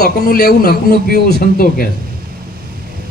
હકનું લેવું હકનું પીવું સંતો કે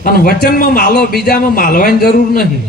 અને વચનમાં માલો, બીજામાં માલવાની જરૂર નહીં.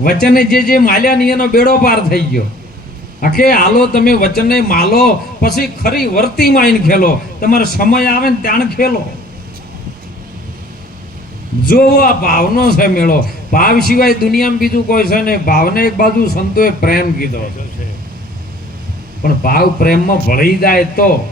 વચને જે જે માલ્યા નહીં એનો બેડો પાર થઈ ગયો. આખે હાલો તમે વચનને માલો, પછી ખરી વર્તી માઈન ખેલો. તમારો સમય આવે ને ત્યાં ખેલો. જોવો આ ભાવનો છે મેળો. ભાવ સિવાય દુનિયામાં બીજું કોઈ છે ને ભાવને એક બાજુ સંતોએ પ્રેમ કીધો. પણ ભાવ પ્રેમમાં ભળી જાય તો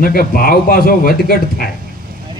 ન કે ભાવ પાછો વધઘટ થાય.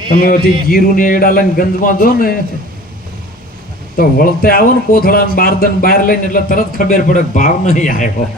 તમે પછી જીરું ને એડા લઈને ગંધમાં જો ને. તો વળતે આવો ને કોથળા બારદન બહાર લઈને એટલે તરત ખબર પડે ભાવ નહીં આવ્યો.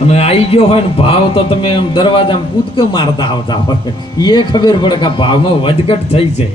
અને આવી ગયો હોય ને ભાવ તો તમે એમ દરવાજામાં કૂદકે મારતા આવતા હોય. એ ખબર પડે કે ભાવમાં વધઘટ થઈ છે.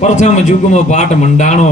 પ્રથમ જુગમાં પાઠ મંડાણો.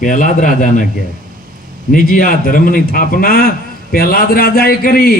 પહેલા જ રાજાને કહે નિજી આ ધર્મની સ્થાપના પહેલા જ રાજાએ કરી.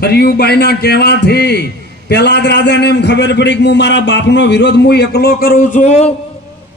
સરયુબાઈના કહેવાથી પહેલા જ રાજાને એમ ખબર પડી કે હું મારા બાપનો વિરોધ હું એકલો કરું છું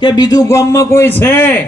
કે બીજું ગામમાં કોઈ છે?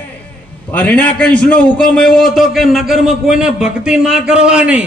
અરણ્યાકંશનો હુકમ એવો હતો કે નગરમાં કોઈને ભક્તિ ના કરવાની.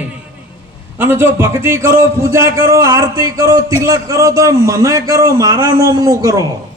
અને જો ભક્તિ કરો, પૂજા કરો, આરતી કરો, તિલક કરો, તો મને કરો, મારા નોમનું કરો.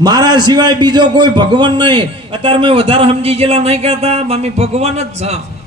મારા સિવાય બીજો કોઈ ભગવાન નહીં. અત્યારે મેં વધારે સમજી ગયેલા નહીં કહેતા. મમ્મી ભગવાન જ છે.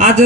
આજે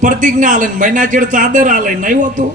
પ્રતિજ્ઞા આલે મહિના ચેડ ચાદર આલે નહીં હોતું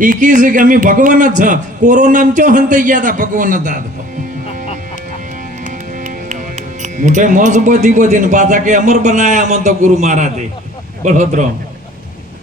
એ કી છે કે અમે ભગવાન જ છે કોરોના ચો હંતાઈ ગયા હતા ભગવાન હતા. મોટે મોસ બધી બધી ને પાછા કે અમર બનાયા મન તો ગુરુ મહારાજે. બળોતરો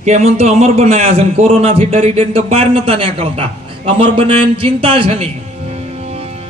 કે મન તો અમર બનાયા છે ને કોરોના થી ડરી ડરીને તો બહાર નતા નીકળતા. અમર બનાયા ચિંતા છે નહીં.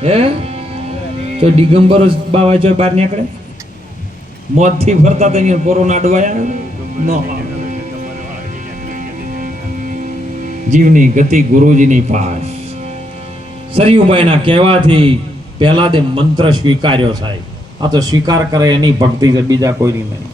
હે? તો દિગંબર બાવા જો બહાર નીકળે? મોતથી ફરતા તો અહીંયા કોરોના અડવાયા ન? જીવની ગતિ ગુરુજીની પાસ. સરયુભાઈના કહેવાથી પહેલા દે મંત્ર સ્વીકાર્યો સાહેબ. આ તો સ્વીકાર કરે એની ભક્તિ છે, બીજા કોઈની નહીં.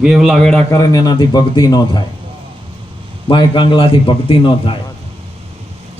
વેવલા વેડા કરે ને એનાથી ભક્તિ ન થાય. બાઈ કાંગલાથી ભક્તિ ન થાય.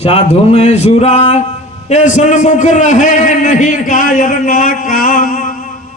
સાધુ ને સુરા, એ સન્મુખ રહે નહીં કાયર ના કામ.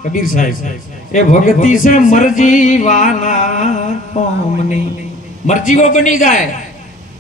કબીર સાહેબ એ ભક્તિ છે મરજી વાના કોમની. મરજીઓ બની જાય.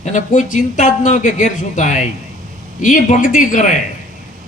એને કોઈ ચિંતા જ ન કે ઘેર શું થાય. એ ભક્તિ કરે.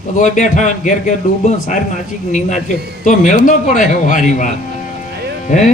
તો તો બેઠા હોય ઘેર ઘેર ડૂબો સારી નાચી નહીં નાચે તો મેળ ન પડે હે વારી વાત. હે?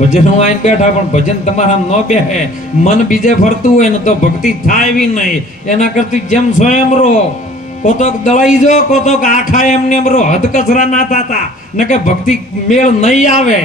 ભજન હું આઈને બેઠા પણ ભજન તમારા ન બેહે. મન બીજે ફરતું હોય ને તો ભક્તિ થાય બી નહીં. એના કરતી જેમ સ્વયં રહો કોતોક દળાઈ જો કોતોક આખા એમને એમ રહો હદ કચરા ના થાતા કે ભક્તિ મેળ નહીં આવે.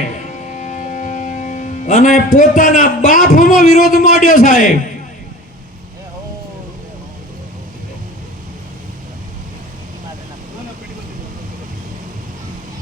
અને પોતાના બાપમાં વિરોધ માંડ્યો સાહેબ.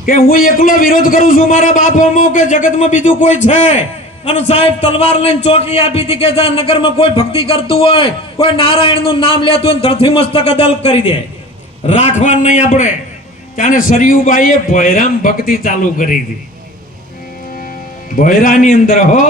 કે હું એકલો વિરોધ કરું છું મારા બાપોમાં કે જગતમાં બીજું કોઈ છે? અને સાહેબ તલવાર લઈને ચોકી આપી હતી કે જ્યાં નગરમાં કોઈ ભક્તિ કરતું હોય, કોઈ નારાયણનું નામ લેતું હોય ધરતી મસ્તક અદલ કરી દે. રાખવા નહીં આપણે. જાણે સરયુબાઈએ ભોયરામ ભક્તિ ચાલુ કરી હતી ભોયરાની અંદર હો,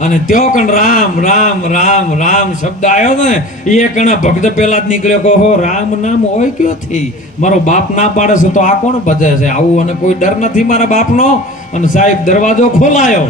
અને ત્યો કણ રામ રામ રામ રામ શબ્દ આવ્યો ને એ કણા ભક્ત પેલા જ નીકળ્યો કહો હો રામ નામ હોય ક્યોથી? મારો બાપ ના પાડે છે તો આ કોણ ભજે છે? આવું અને કોઈ ડર નથી મારા બાપનો? અને સાહેબ દરવાજો ખોલાયો.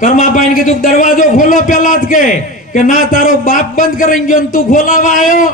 કર્માભાઈ કીધું દરવાજો ખોલો પેલા જ કે ના તારો બાપ બંધ કરીને ગયો તું ખોલાવા આવ્યો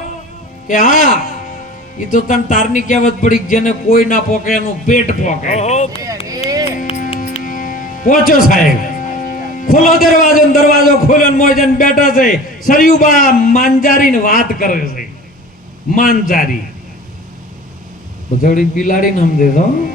કે હા એ તો તને તારની કહેવત પડી જેને કોઈ ના પોકે એનું પેટ પોકે. પહોંચો સાહેબ. ખોલો દરવાજો દરવાજો ખોલ્યો મોજન બેઠા છે. સરયુબા માંજારીને વાત કરે છે. માંજારી. બધાડી બિલાડીને સમજે તો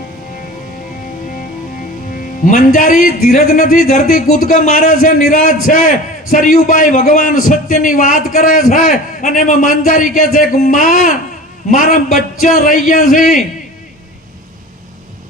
મંજારી ધીરજ નથી ધરતી કૂદકે મારે છે નિરાશ છે. સરયુબાઈ ભગવાન સત્યની વાત કરે છે અને એમાં માંજારી કે છે કે માં મારા બચ્ચા રહી ગયા છે.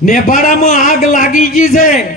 નેભાડામાં આગ લાગી ગઈ છે.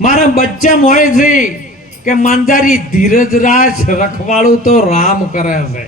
મારા બચ્ચા મોય છે કે માંજારી ધીરજ રાજ રખવાળું તો રામ કરે છે.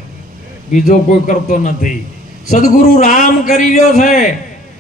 બીજો કોઈ કરતો નથી. સદગુરુ રામ કરી રહ્યો છે.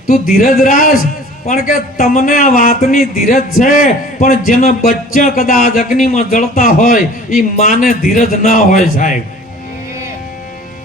તું ધીરજ રાજ, પણ કે તમને આ વાતની ધીરજ છે, પણ જેના બચ્ચા કદાચ અગ્નિમાં જળતા હોય એ માને ધીરજ ના હોય સાહેબ.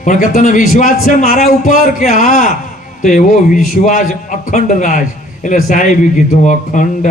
પણ કે તને વિશ્વાસ છે મારા ઉપર કે હા? તો એવો વિશ્વાસ અખંડ રાજ. એટલે સાહેબે કીધું, અખંડ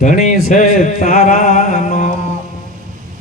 ધણી છે તારાનો.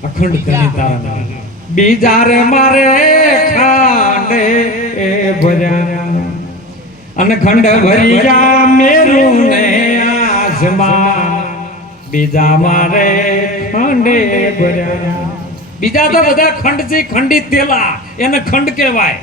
અખંડ ધણી તારા બીજા રે મારે ખાંડે ભર્યા. અને ખંડ ભર્યા મેરું ને આસમાન. બીજા મારે ખંડે ભર્યા. બીજા તો બધા ખંડ છે ખંડિત થયેલા. એને ખંડ કહેવાય.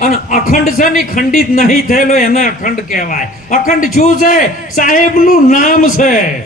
અને અખંડ છે ને ખંડિત નહીં થયેલો એને અખંડ કહેવાય. અખંડ શું છે? સાહેબનું નામ છે.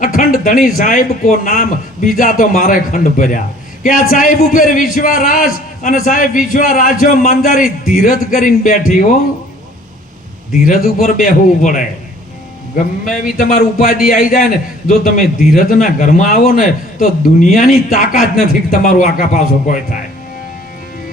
અખંડ ધણી સાહેબ કો નામ, બીજા તો મારે ખંડ ભર્યા. કે આ સાહેબ ઉપર વિશ્વારાસ અને સાહેબ વિશ્વારાજો મંદારી ધીરજ કરીને બેઠી હો. ધીરજ ઉપર બેહવું પડે. ગમે એવી તમારી ઉપાધિ આવી જાય ને, જો તમે ધીરજના ઘરમાં આવો ને, તો દુનિયાની તાકાત નથી તમારું આકા પાછો કોઈ થાય.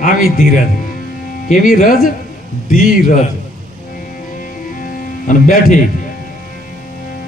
આવી ધીરજ. કેવી રજ? ધીરજ. અને બેઠી.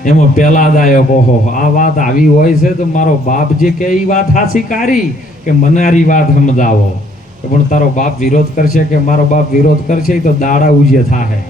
એમાં પેલા દાયો ઓહો, આ વાત આવી હોય છે તો મારો બાપ જે કે એ વાત હાસી કારી કે મનારી વાત સમજાવો. કે પણ તારો બાપ વિરોધ કરશે કે મારો બાપ વિરોધ કરશે તો દાડા ઉજે થાહે.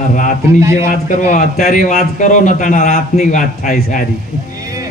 આ રાતની જે વાત કરો, અત્યારે વાત કરો ને તાણા રાતની વાત થાય સારી.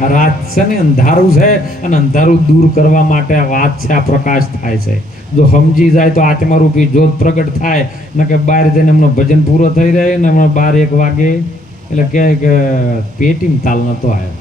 રાત છે ને, અંધારું છે અને અંધારું દૂર કરવા માટે આ વાત છે, આ પ્રકાશ થાય છે. જો સમજી જાય તો આત્મારૂપી જોત પ્રગટ થાય. ને કે બહાર જઈને એમનો ભજન પૂરો થઈ રહે ને હમણાં બાર એક વાગે, એટલે કે, પેટીમ તાલ નતો આવ્યો.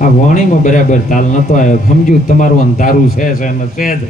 આ વાણીમાં બરાબર તાલ નતો આવ્યો. સમજ્યું તમારું અંધારું છે છે અને છે જ.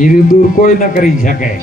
એ દૂર કોઈ ન કરી શકે.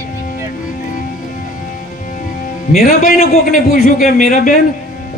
મીરાબાઈને કોકને પૂછ્યું કે, મીરાબેન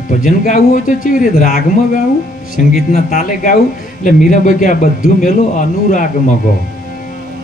ભજન ગાવું હોય તો કેવી રીતે? રાગમાં ગાવું, સંગીતના તાલે ગાવું? એટલે મીરાબાઈ કે આ બધું મેલો અનુરાગમાં ગો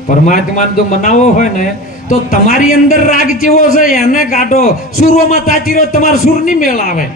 પરમાત્માને જો મનાવો હોય ને, તો તમારી અંદર રાગ જેવો છે, એને કાઢો સુરોમાં તાચી રહ્યો, તમારો સુર નહીં મેળ આવે.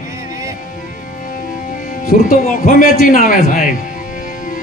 સુર તો ઓખો મેચીને આવે સાહેબ.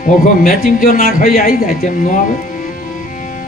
ઓખો મેચિંગ જો ના ખાઈ આવી જાય તેમ ન આવે?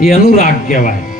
એ અનુરાગ કહેવાય.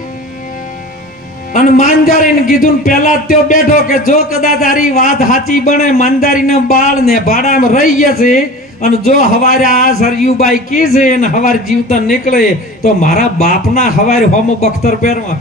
અને માંજારીને કીધું પેલા ત્યો બેઠો કે જો કદાચ તારી વાત સાચી બને, માંજારીના બાળ ને ભાડામાં રહી જશે અને જો હવારે આ સરયુબાઈ કી છે અને હવારે જીવતા નીકળે, તો મારા બાપના હવારે હોમો બખ્તર પહેરવા.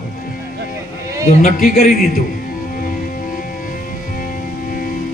જો નક્કી કરી દીધું.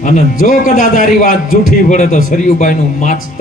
અને જો કદાચ તારી વાત જૂઠી પડે તો સરયુબાઈ નું માચતક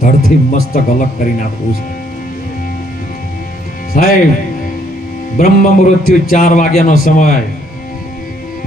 ધડથી મસ્તક અલગ કરી નાખવું છે. સાહેબ બ્રહ્મ મૃત્યુ ચાર વાગ્યાનો સમય.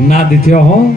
નાદ થયો હો.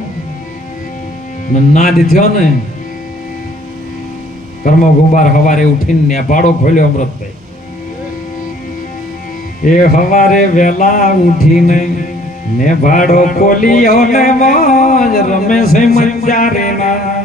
નાદ થયો ને કર્મ ગુંબાર હવારે ઉઠીને નેભાડો ખોલ્યો અમૃતભાઈ. એ હવારે વેલા ઉઠીને નેભાડો ખોલ્યો ને મોજ, રમે છે મંજારે ના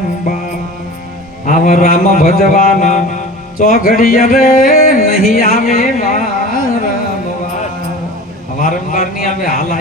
આવ રામ ભજવાના ચોઘડી રે નહીં આવે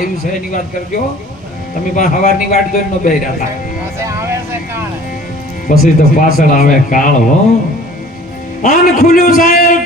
આવ્યું છે એની વાત કરજો તમે પણ સવારની વાટ જોઈને બેહી રહ્યા પછી તો પાછળ આવે કાળ, હો. આન ખુલ્યું સાહેબ.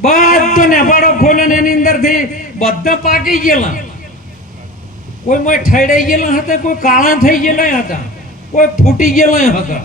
બધું ને પાડો ખોલ્યો એની અંદરથી. બધા પાકી ગયેલા. કોઈ મોય ઠેડાઈ ગયેલા હતા, કોઈ કાળા થઈ ગયેલા હતા, કોઈ ફૂટી ગયેલા હતા.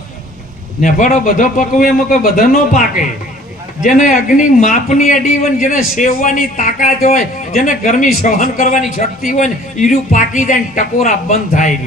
નેપાળો બધો પકવે એમાં કોઈ બધા ન પાકે. જેને અગ્નિ માપની અડી હોય જેને સેવવાની તાકાત હોય, જેને ગરમી સહન કરવાની શક્તિ હોય ઈરું પાકી જાય ટકોરા બંધ થાય.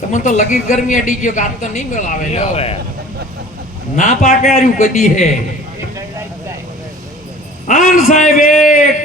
તમને તો લગી ગરમી અડી ગયો કે તો નહીં મેળાવે ના પાકે આર્યું કદી હે. આમ સાહેબ એક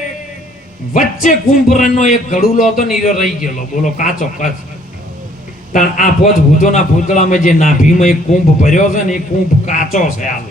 વચ્ચે કુંભરણનો એક ઘડુલો હતો ને ઈરો રહી ગયેલો. બોલો, કાચો કચ. તાણ આ પોચ ભૂતોના પૂતળામાં જે નાભીમાં એક કુંભ ભર્યો છે ને, એ કુંભ કાચો છે આ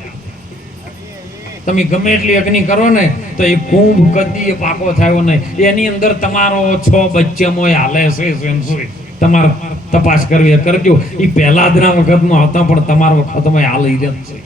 તમે ગમે એટલી અગ્નિ કરો ને, તો એ કુંભ કદી પાકો થયો નહીં. એની અંદર તમારો છ બચ્ચેમોય હાલે છે ને. તમારે તપાસ કરવી કરજો. એ પહેલા દના વખતમાં હતા, પણ તમારો વખતમાં હાલી જ છે.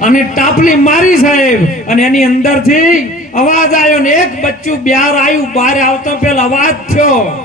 અને ટાપલી મારી સાહેબ, અને એની અંદરથી અવાજ આવ્યો ને, એક બચ્ચું બ્યાર આવ્યું, બહાર આવતો પેલા અવાજ થયો.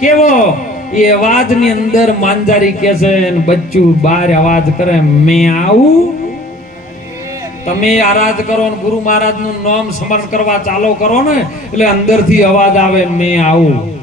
કેવો? એ અવાજની અંદર માંજારી કે છે, બચ્ચું બહાર અવાજ કરે, મેં આવું તમે આરાધ કરો ને ગુરુ મહારાજનું નામ સ્મરણ કરવા ચાલો કરો ને, એટલે અંદરથી અવાજ આવે, મેં આવું.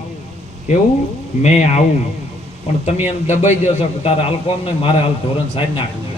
કેવું? મેં આવું. પણ તમે એમ દબાઈ જશો કે તારે હાલ કોમ નહીં, મારે હાલ ધોરણ સાઈડ નાખવું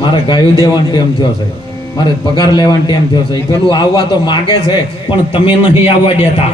મારે ગાયું દેવાનું ટેમ થયો છે. મારે પગાર લેવાનું ટેમ થયો છે. પેલું આવવા તો માગે છે, પણ તમે નહીં આવવા દેતા.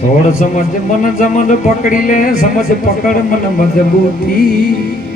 થોડ સમજ મન જમન પકડી લે, સમજ પકડ મન મજબૂતી.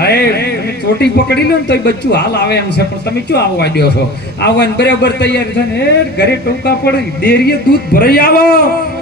તમે ચોટી પકડી લો ને તોય બચ્ચું હાલ આવે એમ છે, પણ તમે ક્યાં આવવા દ્યો છો? આવવાની બરાબર તૈયારી થાય ને? ઘરે ટૂંકા પડે ડેરીએ દૂધ ભરાઈ આવો.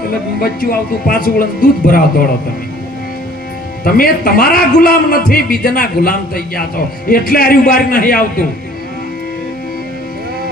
એટલે બચ્ચું આવતું પાછું વળે દૂધ ભરાવ દોડો તમે. તમે તમારા ગુલામ નથી, બીજાના ગુલામ થઈ ગયા છો. એટલે હાર્યું બાર નહીં આવતું.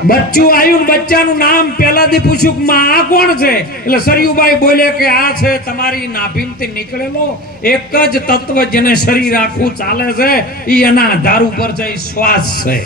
બચ્ચું આવ્યું બચ્ચાનું નામ પહેલાથી પૂછ્યું માં, આ કોણ છે? એટલે સરયુભાઈ બોલે કે આ છે તમારી નાભીમથી નીકળેલો એક જ તત્વ જેને શરીર આખું ચાલે છે એ એના આધાર ઉપર છે શ્વાસ છે.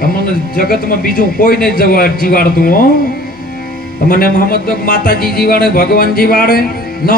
તમને જગતમાં બીજું કોઈ નહીં જવા જીવાડતું, હો. તમને સમજતો માતાજી જીવાડે, ભગવાન જીવાડે? ન.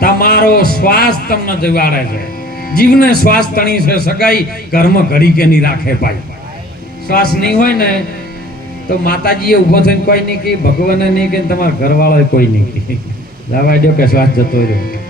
તમારો શ્વાસ તમને જીવાડે છે. જીવને શ્વાસ તણી છે, સગાઈ. કર્મ ઘડી કે નહીં રાખે ભાઈ. શ્વાસ નહીં હોય ને તો માતાજીએ ઊભો થઈને કોઈ નહીં કે ભગવાને નહીં કે તમારા ઘરવાળો કોઈ નહીં કે જવા દો કે શ્વાસ જતો રહ્યો.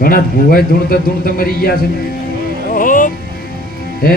ઘણા ભૂવાય ધૂણતા ધૂણતા મરી ગયા છે. હે?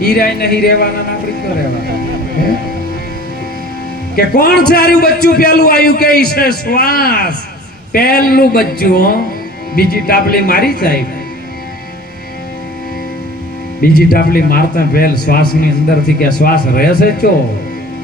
હીરાય નહીં રહેવાના ને તો રહેવાના. કે કોણ છે આર્યું બચ્ચું પેલું? આવ્યું કે છે શ્વાસ. પહેલું બચ્ચું હો. બીજી ટાપલી મારી સાહેબ. બીજી ટાપલી મારતા પહેલ શ્વાસની અંદરથી કે શ્વાસ રહે છે ચો?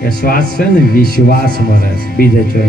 કે શ્વાસ છે ને વિશ્વાસમાં રહે છે. બીજે ચો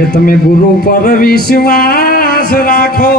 એ તમે ગુરુ પર વિશ્વાસ રાખો.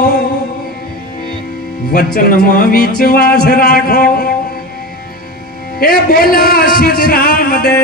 વચનમાં વિશ્વાસ રાખો. એ બોલા સિદ્ધરામ દે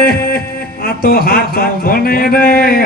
આ તો હાથો ભણે રે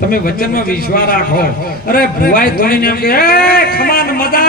તમે વચનમાં વિશ્વાસ રાખો. અરે ભુવાઈ ધોઈને એમ કે ખમાન મદા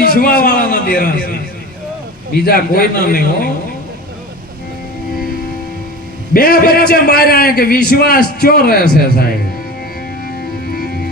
વિશ્વા વાળાના દેરા. બીજા કોઈ ના નહીં, હો. બે બચ્ચે બહાર કે વિશ્વાસ ચો રહેશે સાહેબ?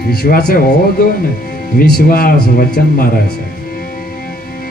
વિશ્વાસ હોવો જોઈએ ને. વિશ્વાસ વચનમાં રહેશે.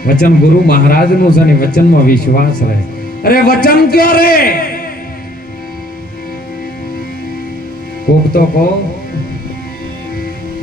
વચન ગુરુ મહારાજનું છે ને વચનમાં વિશ્વાસ રહે. અરે વચન કયો રે? કોક તો કહો,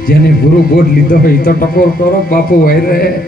જેને ગુરુ ગોટ લીધો હોય તો ટકોર કરો, બાપુ હોય રે.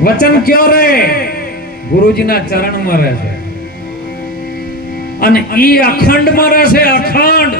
વચન કયો રહે ગુરુજીના ચરણમાં રહે છે. અને ઈ અખંડમાં રહેશે અખંડ.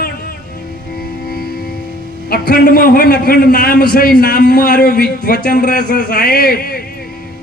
અખંડમાં હોય ને અખંડ નામ છે, ઈ નામમાં આર્યો વિ- વચન રહેશે સાહેબ.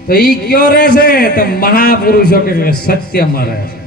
તો ઈ કયો રહેશે તો મહાપુરુષો કે સત્યમાં રહે છે.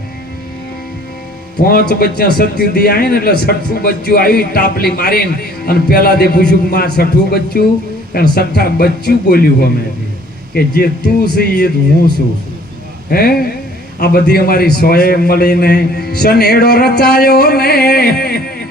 પાંચ બચ્ચા સત્યુદી આવી ને એટલે છઠ્ઠું બચ્ચું આવ્યું ટાપલી મારીને અને પેલા દે પૂછ્યું માં છઠ્ઠું બચ્ચું? કારણ છઠ્ઠા બચ્ચું બોલ્યું અમે. કે જે તું છે એ હું છું. હે? આ બધી અમારી સોએ મળીને શનેડો રચાયો ને,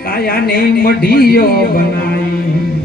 કાયાની મઢીઓ બનાવી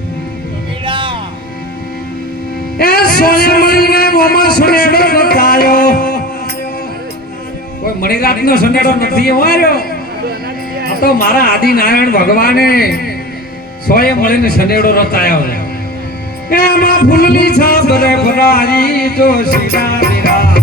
એ સોએ મળીને ઓમાં શનેડો રચાયો. કોઈ મણિરાતનો શનેડો નથી એવો આ તો મારા આદિનારાયણ ભગવાને સોએ મળીને શનેડો રચાયો છે. એમાં ફૂલની છાપ ફરારી ભરાઈ જો શીરા વીરા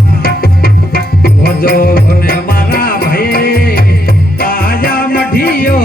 ભજો મને મારા ભાઈ તાજા મઢીઓ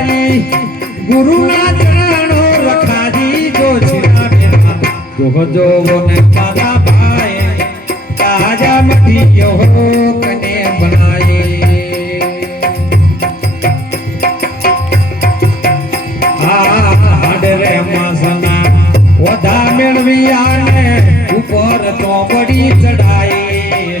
મેળવી ઉપર ચોપડી ચડાઈ.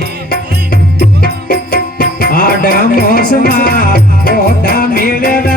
આડા મોસમાં ઓધા મેળવે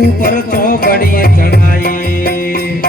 ઉપર ચોપડી ચડાઈ.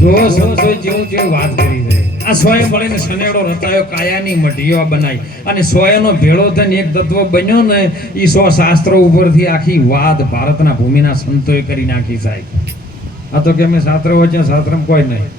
જો સમજો જેવું જેવું વાત કરી છે. આ સોય મળીને સનેડો રચાયો, કાયાની મઢીઓ બનાવી અને સોયનો ભેળો થઈને એક તત્વ બન્યો ને એ સો શાસ્ત્રો ઉપરથી આખી વાત ભારતના ભૂમિના સંતોએ કરી નાખી સાહેબ. આ તો કે અમે શાસ્ત્રો વચ્ચે શાસ્ત્રમ કોઈ નહીં.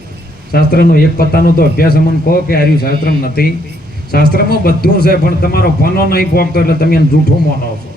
શાસ્ત્રનો એક પત્તાનો તો અભ્યાસ અમને કહો કે આર્યું શાસ્ત્ર નથી. શાસ્ત્રમાં બધું છે, પણ તમારો ફનો નહીં પહોંચતો એટલે તમે એને જૂઠું માનો છો.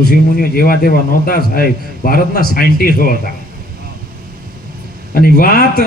ઋષિ મુનિઓ જેવા તેવા નહોતા સાહેબ. ભારતના સાયન્ટિસ્ટો હતા. અને વાત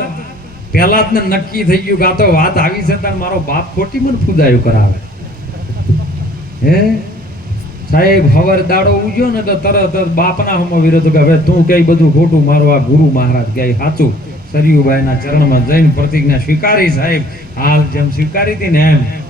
પહેલા જ ને નક્કી થઈ ગયું કે આ તો વાત આવી છે તાર મારો બાપ ખોટી મને ફુદાયું કરાવે. હે? સાહેબ, હવર દાડો ઉજ્યો ને તો તરત બાપના હમો વિરોધ કે હવે તું કઈ બધું ખોટું મારો આ ગુરુ મહારાજ કઈ સાચું. સરયુભાઈના ચરણમાં જઈને પ્રતિજ્ઞા સ્વીકારી સાહેબ. હાલ જેમ સ્વીકારી હતી ને એમ.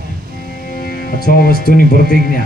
છ વસ્તુની પ્રતિજ્ઞા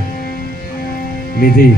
લીધી.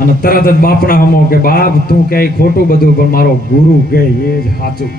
અને તરત જ બાપના હમો કે, બાપ, તું ક્યાંય ખોટું બધું પણ મારો ગુરુ કે, એ જ સાચું.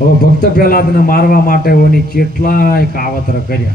હવે ભક્ત પ્રહલાદને મારવા માટે ઓની કેટલાય કાવતર કર્યા.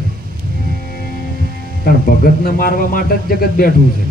કારણ ભગતને મારવા માટે જ જગત બેઠું છે.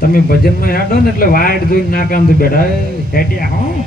તમે ભજનમાં હેડો ને એટલે વાઈટ જોઈને નાકામથી બેઠા. હેટ્યા હો.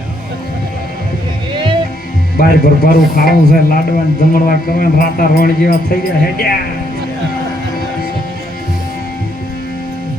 બાર ભરભારું ખાવું છે લાડવા જમણવા કરવાના રાતા રોણ જેવા થઈ ગયા હેડ્યા.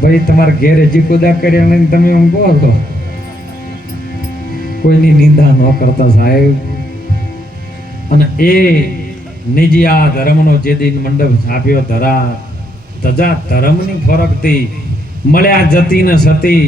ભાઈ, તમારા ઘેરે જીકુદા કર્યા નહીં, તમે એમ કહો છો કોઈની નિંદા ન કરતા સાહેબ. અને એ નિજી આ ધર્મનો જે દિન મંડપ સ્થાપ્યો, ધરા તજા ધર્મની ફરકથી મળ્યા જતી ને સતી.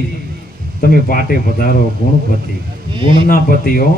તમે પાટે પધારો, ગુણપતિ ગુણના પતિ હો.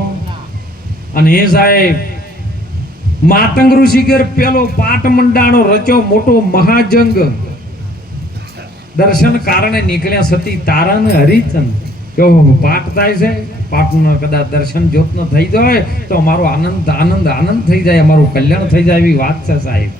અને એ સાહેબ માતંગ ઋષિકેર પેલો પાટ મંડાણો રચ્યો મોટો મહાજંગ. દર્શન કારણે નીકળ્યા સતી તારા ને હરિચંદ. કેવો પાઠ થાય છે? પાઠનો કદાચ દર્શન જોત ન થઈ જાય તો અમારો આનંદ આનંદ આનંદ થઈ જાય, અમારું કલ્યાણ થઈ જાય એવી વાત છે સાહેબ.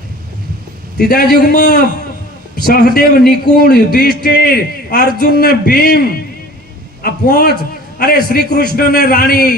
ત્રીજા યુગમાં સહદેવ નિકુળ, યુધિષ્ઠિર અર્જુન ને ભીમ, આ પાંચ. અરે શ્રી કૃષ્ણ ને રાણી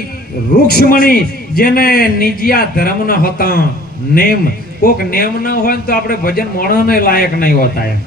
રૂક્ષ્મણી જેને નિજિયા ધર્મ ન હતા, નેમ. કોક નેમ ન હોય ને તો આપણે ભજન મોણોને લાયક નહીં હોતા એમ.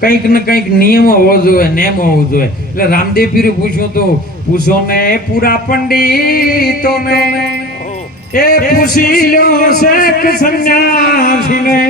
કંઈક ને કંઈક નિયમ હોવો જોઈએ, નેમ હોવો જોઈએ. એટલે રામદેવ પીરે પૂછ્યું તો પૂછો ને પૂરા પંડિતોને? એ પૂછી લો શેખ સંન્યાસીને,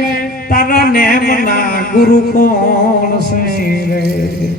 તારા નેમના ગુરુ કોણ છે રે?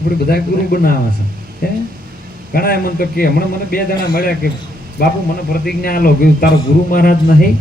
આપણે બધા ગુરુ બનાવે છે. ઘણા એમ તો કે, હમણાં મને બે જણા મળ્યા કે બાપુ, મને પ્રતિજ્ઞા આલો કે તારો ગુરુ મહારાજ નહીં.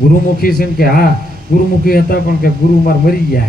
ગુરુમુખી છે કે હા, ગુરુમુખી હતા પણ કે ગુરુ માર મરી ગયા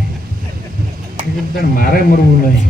"તને મારે મરવું નહીં.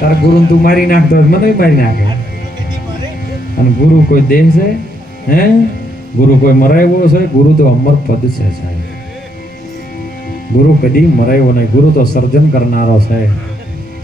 તારા ગુરુ તું મારી નાખતો મને મારી નાખે. અને ગુરુ કોઈ દેહ છે? હે? ગુરુ કોઈ મરાયવો છે? ગુરુ તો અમર પદ છે સાહેબ. ગુરુ કદી મરાયો નહીં. ગુરુ તો સર્જન કરનારો છે.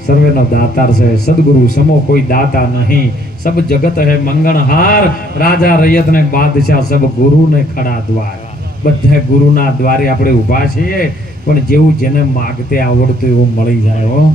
સર્વેનો દાતાર છે. સદગુરુ સમો કોઈ દાતા નહીં. સબ જગત હે મંગણહાર. રાજા રૈયત ને બાદશાહ સબ ગુરુ ને ખડા દ્વાર. બધા ગુરુના દ્વારે આપણે ઊભા છીએ. પણ જેવું જેને માગતે આવડતું એવું મળી જાય હો.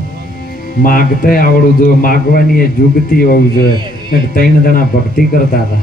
માગતે આવડવું જોઈએ. માગવાની એ જુગતી હોવી જોઈએ. ત્રણ જણા ભક્તિ કરતા હતા.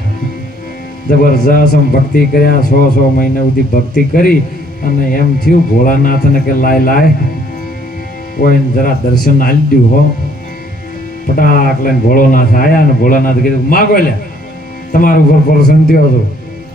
જબરજસ્ત ભક્તિ કર્યા, સો સો મહિના સુધી ભક્તિ કરી. અને એમ થયું ભોળાનાથને કે લાય લાય. કોઈ જરા દર્શન આલી દ્યું હો. ફટાક લઈને ભોળોનાથ આવ્યા અને ભોળાનાથ કીધું, માગો લે તમારું ઉપર પ્રસન્ન થયો છો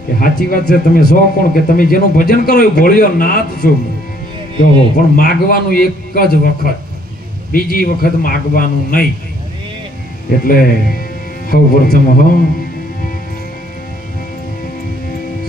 કે સાચી વાત છે, તમે સો કોણ? કે તમે જેનું ભજન કરો એ ભોળ્યો નાથ છો જો પણ માગવાનું એક જ વખત. બીજી વખત માગવાનું નહીં. એટલે સૌ પ્રથમ હો.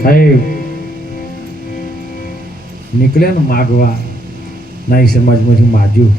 સાહેબ નીકળે ને માગવા. નાઈ સમાજમાંથી માજ્યું.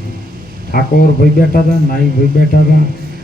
ઠાકોર ભાઈ બેઠા હતા, નાઈ ભાઈ બેઠા હતા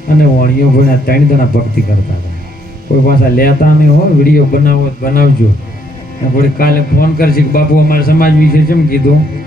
અને વણીઓ ભણ્યા ત્રણ જણા ભક્તિ કરતા હતા. કોઈ પાછા લેતા નહીં હો વીડિયો બનાવો બનાવજો. અને થોડી કાલે ફોન કરશે કે બાપુ અમારા સમાજ વિશે કેમ કીધું?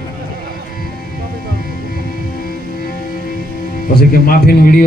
પછી કે માફીનો વીડિયો